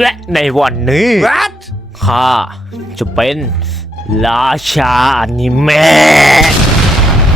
และในวันนี้ What ข้าจะเป็นราชาอนิเมะ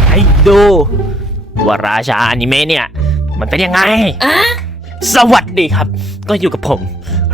ให้ดู ว่าราชาอนิเมะเนี่ย มันเป็นยังไงสวัสดีครับ ก็อยู่กับผม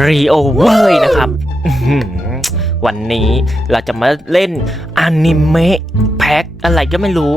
รีโอเวอร์นะครับอื้อหือวันนี้เราจะมาเล่นอนิเมะแพ็คอะไรก็ไม่รู้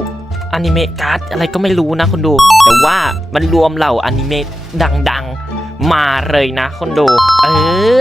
อนิเมะการ์ดอะไรก็ไม่รู้นะคนดู แต่ว่ามันรวมเหล่าอนิเมะดังๆมาเลยนะคนดู เอ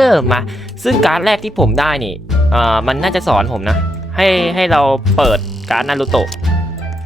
อมา ซึ่งการ์ดแรกที่ผมได้นี่เอ่อมันน่าจะสอนผมนะ ให้ให้เราเปิดการ์ดนารูโตะ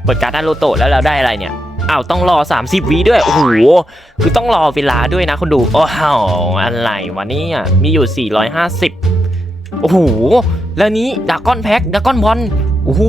เปิดการ์ดนารูโตะแล้วเราได้อะไรเนี่ยอ้าวต้องรอ 30วิด้วย โอ้โห คือต้องรอเวลาด้วยนะคนดู โอ้โหอะไรวะเนี่ยมีอยู่ 450 โอ้โห แล้วนี้ดากอนแพ็คดากอนบอล โอ้โห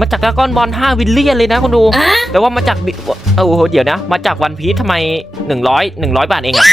มาจากดากอนบอล5วิลเลียนเลยนะคนดู แต่ว่ามาจากบิเออโอ้โหเดี๋ยวนะ มาจากวันพีททำไม 100 100 บาทเองอะ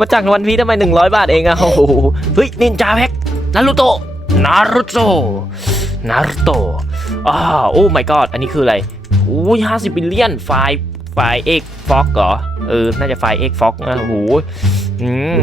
มาจากวันพีททำไม 100 บาทเองอะโอ้โหเฮ้ยนินจาแพ็คนารูโตะนารูโตะนารูโตะอ้าวโอ้ my god อันนี้คืออะไรโอ้ย50บิลเลียนไฟล์ไฟล์เอ็กฟ็อกเหรอ เออ น่าจะไฟล์เอ็กฟ็อกนะโอ้โหอืม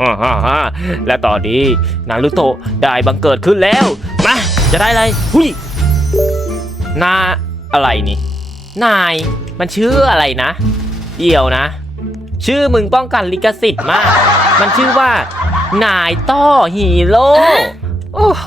อ่าฮะฮะและตอนนี้นารูโตะได้บังเกิดขึ้นแล้ว มา จะได้อะไรหุยนาอะไรนี่ นาย มันชื่ออะไรนะ เดี๋ยวนะ ชื่อมึงป้องกันลิขสิทธิ์มาก มันชื่อว่า นายต้อฮีโร่โอ้โห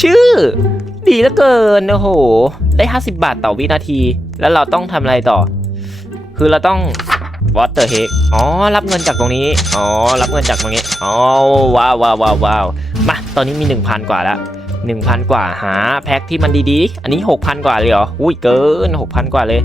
ชื่อ ดีเหลือเกิน โอ้โห ได้ 50 บาทต่อวินาที แล้วเราต้องทำอะไรต่อ คือเราต้อง what the heck อ๋อ รับเงินจากตรงนี้ อ๋อ รับเงินจากตรงนี้ อ๋อ ว้าวว้าวว้าวว้าวมา ตอนนี้มี 1,000 กว่าแล้ว 1,000 กว่าหาแพ็คที่มันดีๆ อันนี้ 6,000 กว่าเลยเหรอ อุ้ยเกิน 6,000 กว่าเลย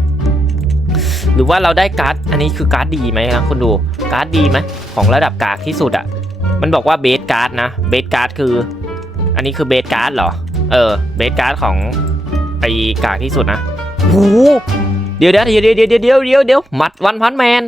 หรือว่าเราได้การ์ด อันนี้คือการ์ดดีไหมนะคุณดู การ์ดดีไหมของระดับกากที่สุดอะ่ะ มันบอกว่าเบสการ์ดนะ เบสการ์ดคือ อันนี้คือเบสการ์ดเหรอ เออ เบสการ์ดของไอ้กากที่สุดนะโหเดี๋ยวเดี๋ยวเดี๋ยวเดี๋ยวเดี๋ยวเดี๋ยวเดี๋ยวเดี๋ยวหมัดวันพันแมน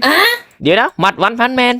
เดี๋ยวนะหมัดวันพันแมน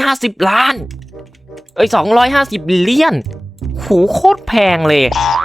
250ล้าน เอ้ย250บิลเลียนโหโคตรแพงเลย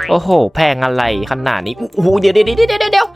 โอ้โห แพงอะไรขนาดนี้โอ้โหเดี๋ยวเดี๋ยวเดี๋ยวเดี๋ยวเดี๋ยว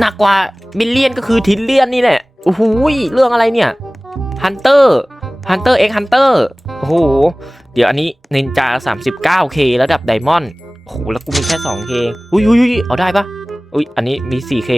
หนักกว่าบิลเลียนก็คือทิลเลียนนี่แหละโอ้โหเรื่องอะไรเนี่ยฮันเตอร์ฮันเตอร์เอ็กฮันเตอร์โอ้โห เดี๋ยวอันนี้นินจา 39k ระดับไดมอนด์โอ้โห แล้วกูมีแค่ 2k อุ้ยอุ้ยอุ้ยเอาได้ปะอุ้ยอันนี้มี 4k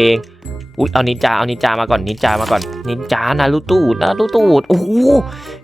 อุ้ยเอานินจา เอานินจามาก่อนนินจามาก่อนนินจานารูตูดนารูตูดโอ้โห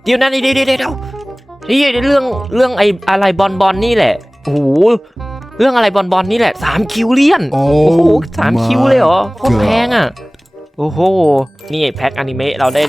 เดี๋ยวนะเดี๋ยวเดี๋ยวเดี๋ยว เดี๋ยวเฮ้ยเรื่องเรื่องไอ้อะไรบอลบอลนี่แหละโอ้โหเรื่องอะไรบอลบอลนี่แหละ3คิวเลียน โอ้โหสามคิวเลยเหรอโคตรแพงอะ โอ้โห นี่แพ็คอนิเมะเราได้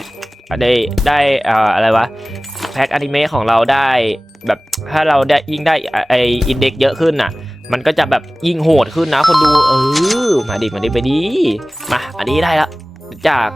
ได้ได้เอ่ออะไรวะ แพ็คอนิเมะของเราได้แบบถ้าเราได้ยิ่งได้ไออินเด็กเยอะขึ้นน่ะ มันก็จะแบบยิ่งโหดขึ้นนะคนดู เออ มาดิมาดิไปดิมา อันนี้ได้ละจาก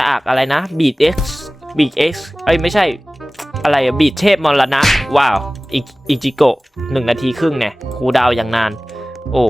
จากอะไรนะบีดเอ็กซ์บีดเอ็กซ์เอ้ยไม่ใช่ อะไรบีดเทพมรณะ ว้าวอิอิจิโกะหนึ่งนาทีครึ่งเนี่ยคูดาวอย่างนาน โอ้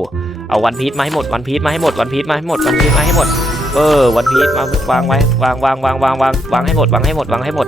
เอาวันพีชมาให้หมดวันพีชมาให้หมดวันพีชมาให้หมดวันพีชมาให้หมดเออวันพีชมาวางไว้วางวางวางวางวางวางให้หมดวางให้หมดวางให้หมด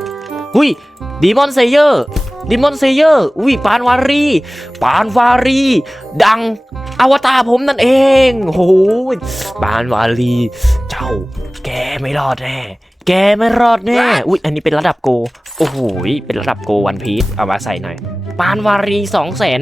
หุยดีมอนเซเยอร์ดีมอนเซเยอร์อุ้ยปานวารีปานวารี ดังอวตารผมนั่นเองโอ้ยปานวารี เจ้าแกไม่รอดแน่ แกไม่รอดแน่ อุ้ยอันนี้เป็นระดับโก โอ้โห เป็นระดับโกวันพีชเอามาใส่หน่อย ปานวารี2 5 0 0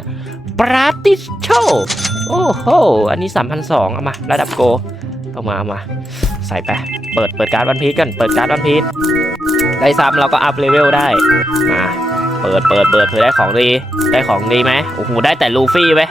0ปราติชโช โอ้โห อันนี้3,200เอามา ระดับโก เอามาเอามา ใส่ไป เปิด เปิดการ์ดวันพีชกัน เปิดการ์ดวันพีชได้ซ้ำเราก็อัพเลเวลได้ มา เปิด เปิด เปิดเผื่อได้ของดี ได้ของดีไหมโอ้โห ได้แต่ลูฟี่ไหม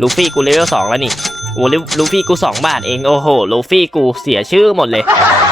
ลูฟี่กูเลเวลสองแล้วนี่โอ้ลูลูฟี่กูสองบาทเอง โอ้โห ลูฟี่กูเสียชื่อหมดเลย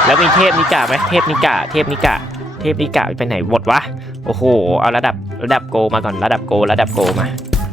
แล้วมีเทพนิกาไหมเทพนิกา เทพนิกา เทพนิกาไปไหนหมดวะ โอ้โห เอาระดับระดับโกมาก่อนระดับโกระดับโกมา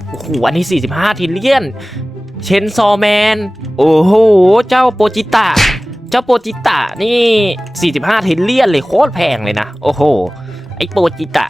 โอ้โห อันนี้ 45ทิลเลียน เชนซอแมน โอ้โห เจ้าโปจิตะ เจ้าโปจิตะนี่ 45ทิลเลียนเลยโคตรแพงเลยนะ โอ้โห ไอโปจิตะ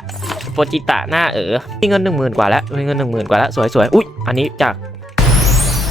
โปจิตะหน้าเออมีเงินหนึ่งหมื่นกว่าแล้วมีเงินหนึ่งหมื่นกว่าแล้วสวยสวยอุ้ย อันนี้จาก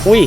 อุ้ย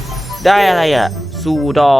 ได้อะไรอะซูดอ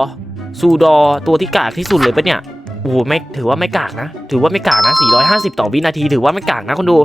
ซูดอตัวที่กากที่สุดเลยปะเนี่ยโอ้โหไม่ถือว่าไม่กากนะ ถือว่าไม่กากนะ 450 ต่อวินาที ถือว่าไม่กากนะคนดู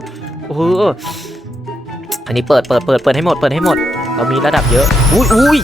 โอ้โหอันนี้เปิดเปิดเปิดเปิดให้หมดเปิดให้หมด เรามีระดับเยอะ อุ้ยอุ้ย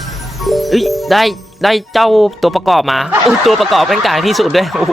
เอ้ยได้ได้เจ้าตัวประกอบมาโอ้ยตัวประกอบแม่งกากที่สุดด้วยโอ้โห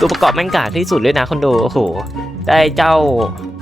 ตัวประกอบแม่งกากที่สุดเลยนะคนดูโอ้โหได้เจ้า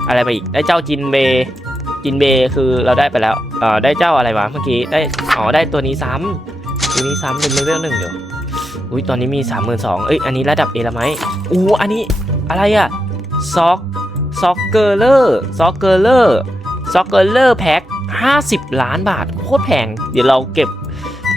อะไรมาอีกได้เจ้าจินเบย์จินเบย์คือเราได้ไปแล้วเออได้เจ้าอะไรวะเมื่อกี้ได้อ๋อได้ตัวนี้ซ้ำตัวนี้ซ้ำเป็นเลเวลหนึ่งอยู่ อุ้ยตอนนี้มี 3 2 0 0 0เอ้ยอันนี้ระดับเอละไหมอู้อันนี้อะไรอะซอกซอกเกอร์เลอร์ซอกเกอร์เลอร์ซอกเกอร์เลอร์แพ็ค50 ล้านบาทโคตรแพงเดี๋ยวเราเก็บ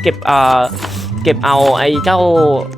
เก็บเอ่อเก็บเอาไอ้เจ้า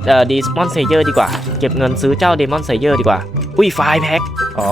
เอ่อดีมอนเซเยอร์ดีกว่า เก็บเงินซื้อเจ้าเดมอนเซเยอร์ดีกว่า อุ้ยไฟล์แพ็คอ๋อ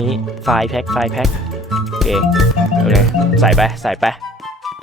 นี้ไฟล์แพ็คไฟล์แพ็คโอเคโอเคใส่ไปใส่ไป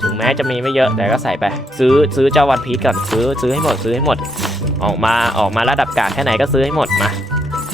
ถึงแม้จะมีไม่เยอะแต่ก็ใส่ไป ซื้อซื้อเจ้าวันพีชก่อนซื้อซื้อให้หมดซื้อให้หมด ออกมาออกมาระดับกากแค่ไหนก็ซื้อให้หมดมา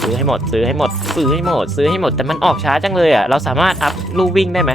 ซื้อให้หมดซื้อให้หมด ซื้อให้หมด ซื้อให้หมดแต่มันออกช้าจังเลยอะเราสามารถอัพลู่วิ่งได้ไหม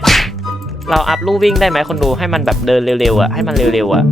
เราอัพลู่วิ่งได้ไหมคนดูให้มันแบบเดินเร็วๆอะให้มันเร็วๆอะ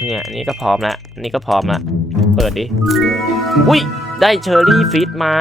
เนี่ยนี่ก็พร้อมละนี่ก็พร้อมละเปิดดิอุ้ยได้เชอร์รี่ฟีดมา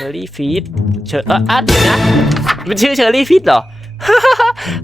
เชอร์รี่ฟีดเชอร์เอออะเดี๋ยวนะมันชื่อเชอร์รี่ฟีดเหรอ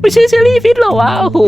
มันชื่อเชอร์รี่ฟีดเหรอวะโอ้โห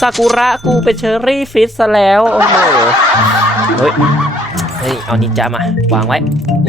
ซากุระกูเป็นเชอร์รี่ฟีดซะแล้วโอ้โหเฮ้ย เฮ้ย เอานินจามาวางไว้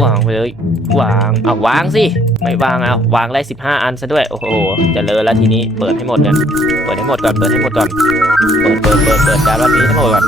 วางไปเลย วาง เอาวางสิ ไม่วางเอาวางได้15 อันซะด้วย โอ้โหเจะเลอแล้วทีนี้ เปิดให้หมดเลยเปิดให้หมดก่อน เปิดให้หมดก่อน เปิด เปิด เปิด เปิดการ์ดวันนี้ให้หมดก่อน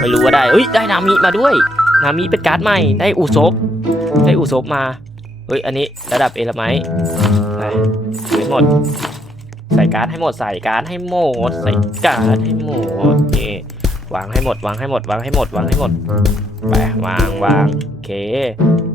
ไม่รู้ว่าได้เฮ้ย ได้นามิมาด้วย นามิเป็นการ์ดใหม่ ได้อุซบได้อุซบมา เฮ้ย อันนี้ระดับเอลไมไปให้หมด ใส่การ์ดให้หมด ใส่การ์ดให้หมด ใส่การ์ดให้หมดนี่ วางให้หมด วางให้หมด วางให้หมด วางให้หมด ไป วางวางโอเค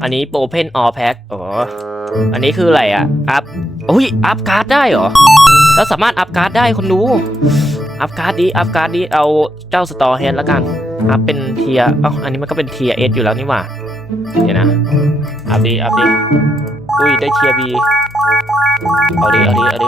อันนี้โปรเพนออแพ็คอ๋อ อันนี้คืออะไรอะ อัพอุ้ย อัพการ์ดได้เหรอ แล้วสามารถอัพการ์ดได้คนดู อัพการ์ดดี อัพการ์ดดี เอาเจ้าสตอร์แฮนแล้วกัน อัพเป็นเทียเอ้าอันนี้มันก็เป็นเทียเอสอยู่แล้วนี่หว่า เดี๋ยวนะ อัพดี อัพดี อุ้ย ได้เทียบีเอาดิเอาดิเอาดิ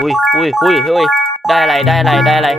อุ้ยอุ้ยอุ้ยเฮ้ย ได้อะไร ได้อะไร ได้อะไร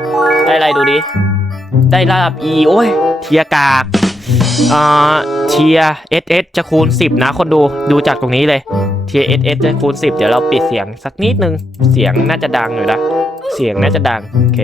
ได้อะไร ดูดิ ได้ระดับ E โอ้ย เทียกากอ่อเทีย SS จะคูณ 10 นะคนดูดูจากตรงนี้เลย เทีย SS จะคูณ 10 เดี๋ยวเราปิดเสียงสักนิดนึง เสียงน่าจะดังอยู่นะเสียงน่าจะดัง โอเค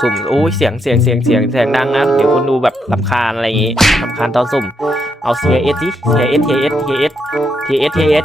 สุ่มอุ้ยเสียงเสียงเสียงเสียงเสียงดังนะ เดี๋ยวคนดูแบบลำคาญอะไรอย่างงี้ลำคาญตอนสุ่ม เอา CIS สิ CIS TS TS TS TS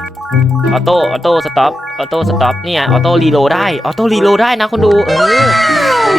ออโต้ออโต้สต็อปออโต้สต็อปเนี่ยออโต้รีโหลดได้ออโต้รีโหลดได้นะคนดูเออ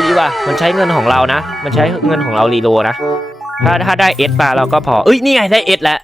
ดีว่ะมันใช้เงินของเรานะ มันใช้เงินของเรารีโหลนะถ้าถ้าได้เอสมาเราก็พอเอ้ยนี่ไงได้เอสแล้ว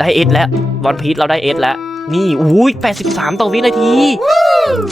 ได้เอสแล้วบอลพีทเราได้เอสแล้วนี่อุ้ย83 ต่อวินาที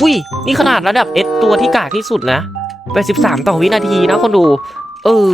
อุ้ยนี่ขนาดระดับเอสตัวที่กากที่สุดนะ83 ต่อวินาทีนะคนดู เออ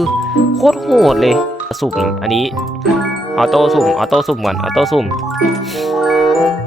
โคตรโหดเลย สุ่มอันนี้ออโต้สุ่มออโต้สุ่มก่อนออโต้สุ่ม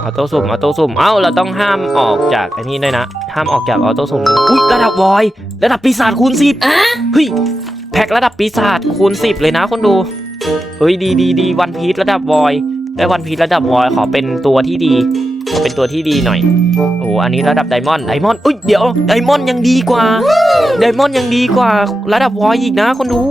ออโต้สุ่มออโต้สุ่มเอ้าเราต้องห้ามออกจากอันนี้ด้วยนะ ห้ามออกจากออโต้สุ่มอุ้ยระดับวอยระดับปีศาจคูณสิบเฮ้ยแพ็คระดับปีศาจคูณสิบเลยนะคนดูเฮ้ยดีดีดีวันพีชระดับวอยได้วันพีชระดับวอยขอเป็นตัวที่ดีขอเป็นตัวที่ดีหน่อย โอ้โหอันนี้ระดับไดมอนด์ไดมอนด์อุ้ยเดี๋ยวไดมอนด์ยังดีกว่าไดมอนด์ยังดีกว่า ระดับวอยอีกนะคนดู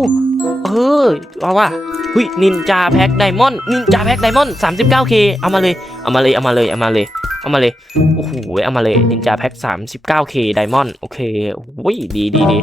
เออเอาว่ะเฮ้ยนินจาแพ็คไดมอนด์นินจาแพ็คไดมอนด์ 39k เก้าเคเอามาเลยเอามาเลยเอามาเลยเอามาเลยเอามาเลยโอ้โหเอามาเลยนินจาแพ็ค 39k ไดมอนด์โอเคโอ้ยดีดีดี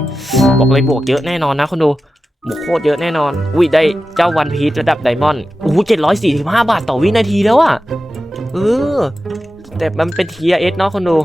บอกเลยบวกเยอะแน่นอนนะคนดูบวกโคตรเยอะแน่นอนอุ้ยได้เจ้าวันพีชระดับไดมอนด์โอ้โห745บห้าบาทต่อวินาทีแล้วอะเออแต่มันเป็น TRS เนาะคนดู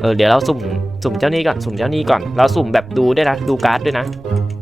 เออเดี๋ยวเราสุ่มสุ่มเจ้านี้ก่อนสุ่มเจ้านี้ก่อนเราสุ่มแบบดูด้วยนะดูการ์ดด้วยนะ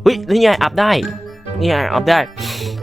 เฮ้ยนี่ไงอัพได้ นี่ไงอัพได้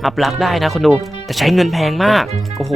อัพลักได้นะคนดู แต่ใช้เงินแพงมาก โอ้โห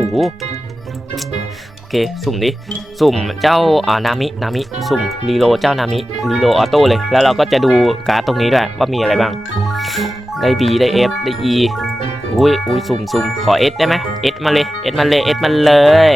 โอเค สุ่มดิสุ่มเจ้าอ่านามิ นามิ สุ่มรีโลเจ้านามิ รีโลออโต้เลย แล้วเราก็จะดูการ์ดตรงนี้ด้วยว่ามีอะไรบ้าง ได้ B ได้ F ได้ E อุ้ยอุ้ยสุ่มสุ่มขอ S ได้ไหม S มาเลย S มาเลย S มาเลย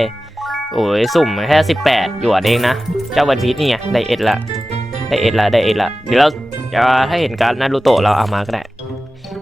โอ้ย สุ่มแค่18 หยวนเองนะ เจ้าวันพีชนี่ไง ได้ S ละ ได้ S ละ ได้ S ละ เดี๋ยวเราจะถ้าเห็นการ์ดนารูโตะเราเอามาก็ได้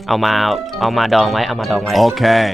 เอามาเอามาดองไว้เอามาดองไว้ Okay.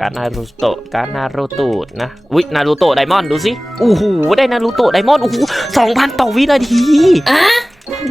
การดนารูโตะการดนารูโตะนะวินารูโตะไดมอนด์ดูสิโอ้โหได้นารูโตะไดมอนด์โอ้โหสองพันต่อวินาที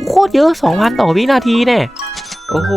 โคตรเยอะสองพันต่อวินาทีแน่โอ้โห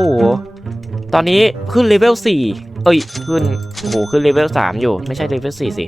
ตอนนี้ขึ้นเลเวลสี่เอ้ยขึ้นโอ้โหขึ้นเลเวลสามอยู่ไม่ใช่เลเวลสี่สิ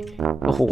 โอ้โห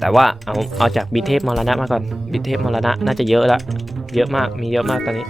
แต่ว่าเอาเอาจากบิเทพมรณะมาก่อนบิเทพมรณะน่าจะเยอะแล้ว เยอะมาก มีเยอะมากตอนนี้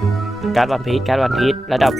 การ์ดวันพีชการ์ดวันพีชระดับ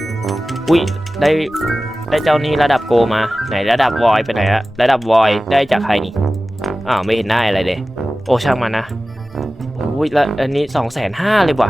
อุ้ย ได้ ได้เจ้านี้ระดับโกมา ไหนระดับวอยไปไหนอะระดับวอยได้จากใครนี่ อ้าว ไม่เห็นได้อะไรเลย โอ้ช่างมันนะโอ้ยแล้วอันนี้สองแสนห้าเลยว่ะ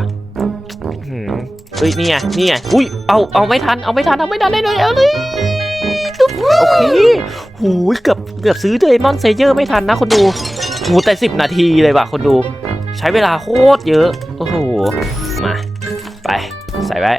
หืมเฮ้ยนี่ไงนี่ไง อุ้ย เอา เอาไม่ทัน เอาไม่ทัน เอาไม่ทันได้เลยเอาเลย โอเคหูยเกือบเกือบซื้อเดมอนเซเยอร์ไม่ทันนะคนดูหูแต่ 10 นาทีเลยว่ะคนดู ใช้เวลาโคตรเยอะ โอ้โห มา ไป ใส่ไว้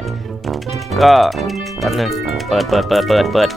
ก็แป๊บนึงเปิดเปิดเปิดเปิดเปิด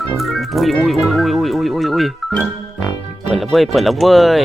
อุ้ยอุ้ยอุ้ยอุ้ยอุ้ยอุ้ยอุ้ยอุ๊ยเปิดแล้วเว้ย เปิดแล้วเว้ย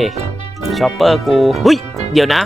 ชอปเปอร์กูเฮ้ย เดี๋ยวนะ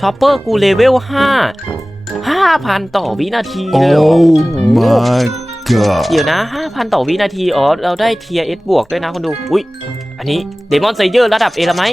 ชอปเปอร์กูเลเวลห้าห้าพันต่อวินาทีเลยโอ้ my เดี๋ยวนะห้าพันต่อวินาที อ๋อ เราได้เทียเอสบวกด้วยนะคนดู อุ้ย อันนี้เดมอนไซเยอร์ระดับเอละไหม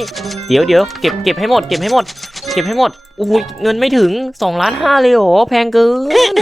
เดี๋ยวเดี๋ยวเก็บเก็บให้หมด เก็บให้หมด เก็บให้หมด อุ้ย เงินไม่ถึง2ล้านห้าเลยเหแพงเกิน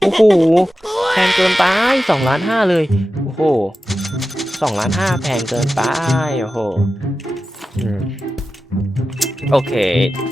โอ้โห แพงเกินไป2ล้านห้าเลย โอ้โห2ล้านห้าแพงเกินไป โอ้โหโอเค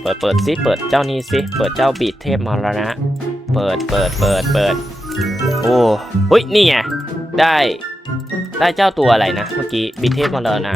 เปิดเปิดซิ เปิดเจ้านี้ซิ เปิดเจ้าบีดเทพมรณะเปิดเปิดเปิดเปิด โอ้เฮ้ย นี่ไง ได้ ได้เจ้าตัวอะไรนะ เมื่อกี้บีเทพมรณะ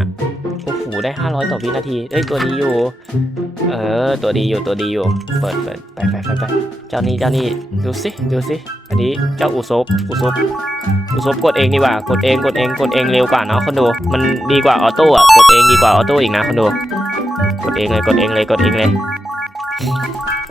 โอ้โห ได้ 500 ต่อวินาทีเอ้ย ตัวนี้อยู่ เออ ตัวดีอยู่ ตัวดีอยู่ เปิดเปิดไปไปไปไปเจ้านี้ เจ้านี้ ดูสิ ดูสิ อันนี้ เจ้าอุซบอุซบอุซบกดเองดีกว่า กดเอง กดเอง กดเองเร็วกว่าเนาะคนดู มันดีกว่าออโต้อะกดเองดีกว่าออโต้อีกนะคนดู กดเองเลย กดเองเลย กดเองเลย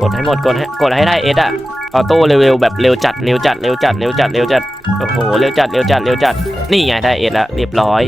กดให้หมดกดให้กดให้ได้เอสอะออโต้เร็วๆแบบเร็วจัดเร็วจัดเร็วจัดเร็วจัดเร็วจัดโอ้โหเร็วจัดเร็วจัดเร็วจัดนี่ไงได้เอสล้วเรียบร้อย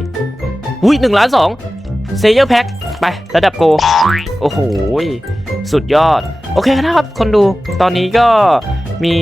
อุ้ยหนึ่งล้านสองเซเยอร์แพ็คไประดับโกโอ้โหสุดยอด โอเคนะครับ คนดูตอนนี้ก็มี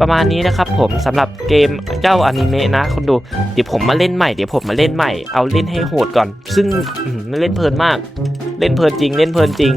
ประมาณนี้นะครับ ผมสำหรับเกมเจ้าอนิเมะนะ คนดูเดี๋ยวผมมาเล่นใหม่เดี๋ยวผมมาเล่นใหม่เอาเล่นให้โหดก่อน ซึ่งอืมมันเล่นเพลินมาก เล่นเพลินจริง เล่นเพลินจริง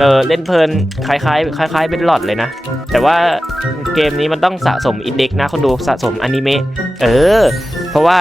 เออเล่นเพลินคล้ายๆคล้ายๆเป็นหลอดเลยนะ แต่ว่าเกมนี้มันต้องสะสมอินเด็กนะคนดูสะสมอนิเมะเออ เพราะว่า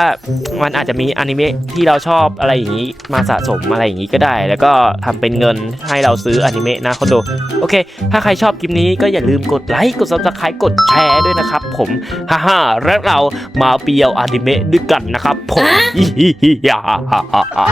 มันอาจจะมีอนิเมะที่เราชอบอะไรอย่างนี้มาสะสมอะไรอย่างนี้ก็ได้ แล้วก็ทำเป็นเงินให้เราซื้ออนิเมะนะคนดูโอเค ถ้าใครชอบคลิปนี้ก็อย่าลืมกดไลค์กด subscribe กดแชร์ด้วยนะครับ ผมฮ่าฮ่าแล้วเรามาเปียวอนิเมะด้วยกันนะครับผมฮิฮิฮ่าฮ่าฮ่า